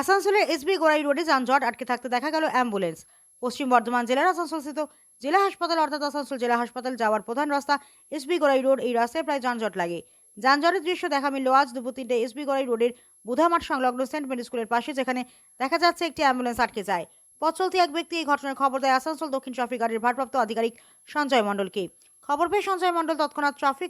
আসানসোলের এসবি গোড়াই রোডে যানজট আটকে থাকতে দেখা গেল অ্যাম্বুলেন্স। পশ্চিম বর্ধমান জেলার আসানসোলস্থিত জেলা হাসপাতাল অর্থাৎ আসানসোল জেলা হাসপাতাল যাওয়ার প্রধান রাস্তা এসবি গোড়াই রোড। এই রাস্তায় প্রায় যানজট লাগে। যানজটের দৃশ্য দেখা মিলল আজ দুপুর তিনটে এসবি গোড়াই রোডের বুধামাঠ সংলগ্ন সেন্ট মেরি স্কুলের পাশে, যেখানে দেখা যাচ্ছে একটি অ্যাম্বুলেন্স আটকে যায়। পথ চলতি এক ব্যক্তি এই ঘটনার খবর দেয় আসানসোল দক্ষিণ ট্রাফিক গার্ডের ভারপ্রাপ্ত আধিকারিক সঞ্জয় মণ্ডলকে। খবর পেয়ে সঞ্জয় মণ্ডল তৎক্ষণাৎ ট্রাফিক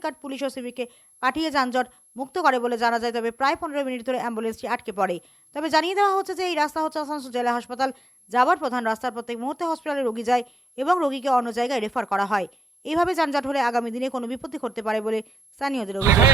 গার্ড পুলিশ ও সিভিককে পাঠিয়ে যানজট মুক্ত করে বলে জানা যায় তবে প্রায় পনেরো মিনিট ধরে অ্যাম্বুলেন্সটি আটকে পড়ে। তবে জানিয়ে দেওয়া হচ্ছে যে এই রাস্তা হচ্ছে আসানসোল জেলা হাসপাতাল। যাওয়ার প্রধান রাস্তার প্রত্যেক মুহূর্তে হসপিটালে রোগী যায় এবং রোগীকে অন্য জায়গায় রেফার করা হয়। এইভাবে যানজট হলে আগামী দিনে কোনো বিপত্তি ঘটতে পারে বলে স্থানীয়দের অভিযোগ।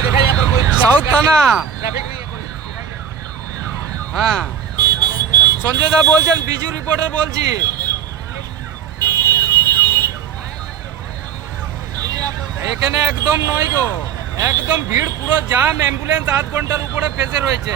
সাউথ থানা। হ্যাঁ। সঞ্জয় দা বলছেন বিজু রিপোর্টার বলছি। এখানে একদম নয় গো। একদম ভিড় পুরো জাম অ্যাম্বুলেন্স আধ ঘণ্টার উপরে ফেসে রয়েছে।